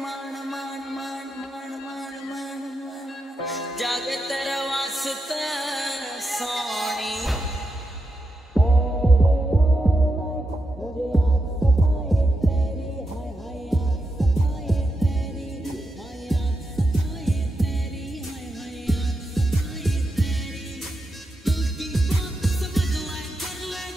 my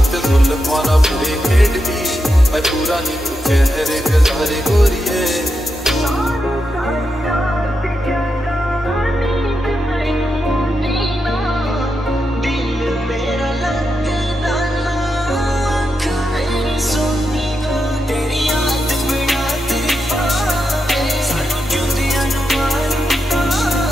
ਗੀਤ ਗੁੱਲ ਪਾਣਾ ਪੂਰੇ ਖੇਡ ਦੀ ਮੈਂ ਪੂਰਾ ਨਹੀਂ ਤੂੰ ਚਿਹਰੇ ਗਜ਼ਾਰੇ ਗੋਰੀਏ।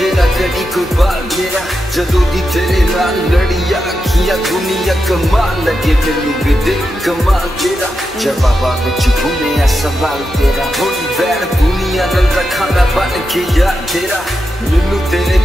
ਮੰਗਾ ਪਿਛੇਰਾ ਕਦੀ ਕੋਈ ਬਾਲ ਮੇਰਾ ਜਦੋਂ ਦੀ ਤੇਰੇ ਨਾਲ ਲੜੀ ਅੱਖੀਆਂ ਦੁਨੀਆ ਕਮਾਲ ਲੱਗੇ ਮੈਨੂੰ ਵੀ ਦੇ ਕਮਾਲ ਤੇਰਾ ਜਵਾਬਾਂ ਵਿੱਚ ਘੁੰਮਿਆ ਸਵਾਲ ਤੇਰਾ ਹੁਣ ਵੈਰ ਦੁਨੀਆ ਨਾਲ ਰੱਖਾਂਗਾ ਬਣ ਕੇ ਯਾਰ ਤੇਰਾ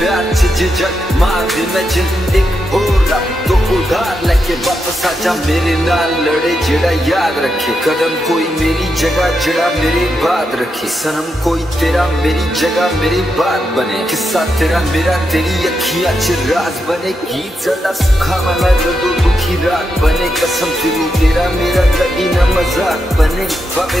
پیار چھجی جگ ماں Gerçi میں جن ایک ہو hurra تو ادھار لے کے واپس آجا میرے نال لڑے جڑا یاد رکھے قدم کوئی میری جگہ جڑا میرے بعد رکھے سنم کوئی تیرا میری جگہ میرے بات بنے قصہ تیرا میرا تیری اکھیاں چ راز بنے گیت زدہ سکھا والا ردو دکھی رات بنے قسم تیرا میرا کبھی نہ ਹਜ਼ਾਰ ਬਣੇ ਬਾਬੇ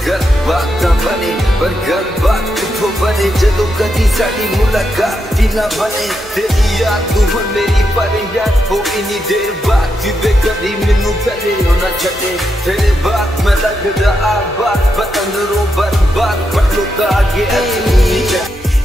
ਘਰ ਬਾਤਾਂ ਬਣੇ ਪਰ ਘਰ ਬਾਤ ਕਿੱਥੋਂ ਬਣੇ ਜਦੋਂ ਕਦੀ ਸਾਡੀ ਮੁਲਾਕਾਤ ਦੀ ਨਾ ਬਣੇ ਤੇਰੀ ਯਾਦ ਤੂੰ ਹੁਣ ਮੇਰੀ ਪਰ ਯਾਦ ਹੋ ਇਨੀ ਦੇਰ ਬਾਅਦ ਜਿਵੇਂ ਕਦੀ ਮੈਨੂੰ ਪਹਿਲੇ ਨਾ ਨਾ ਛੱਡੇ ਤੇਰੇ ਬਾਤ ਮੈਂ ਲੱਗਦਾ ਆ ਬਾਤ ਬਤੰਦਰੋਂ ਬਰਬਾਦ ਬਟਲੋ ਤਾਂ ਅੱਗੇ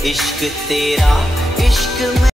ਇਸ਼ਕ ਤੇਰਾ ਇਸ਼ਕ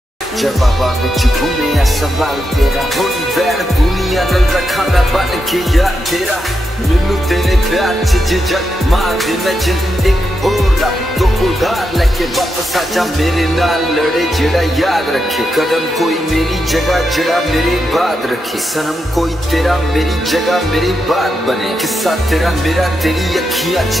جواب چکھوں میں سوال تیرا۔ ہوں بیر دنیا نل رکھا نہ بن گیا تیرا۔ ملو تیرے پیار چ جی جھجھک مار دے میں جن ایک ہو رب تو خدا لے کے واپس آ جا۔ میرے نال لڑے جڑا یاد رکھے۔ قدم کوئی میری جگہ جڑا میرے بعد رکھے۔ سنم کوئی تیرا میری جگہ میرے بعد بنے۔ قصہ تیرا میرا، تیری اکھیاں چ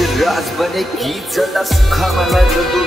راز بنے۔ گیت زیادہ سکھا میں جدو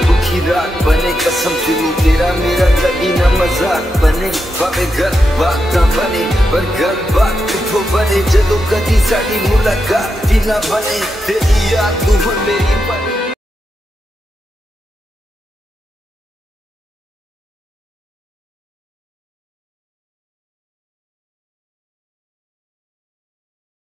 قسم تینو تیرا میرا کبھی نہ مزاق بنے۔ بھاوے گھر بات نہ بنے، پر گھر بات کتھو بنے۔ جدو کدی ساڑی ملاقات تھی نہ بنے، تیری یاد تو ہن میری بنے۔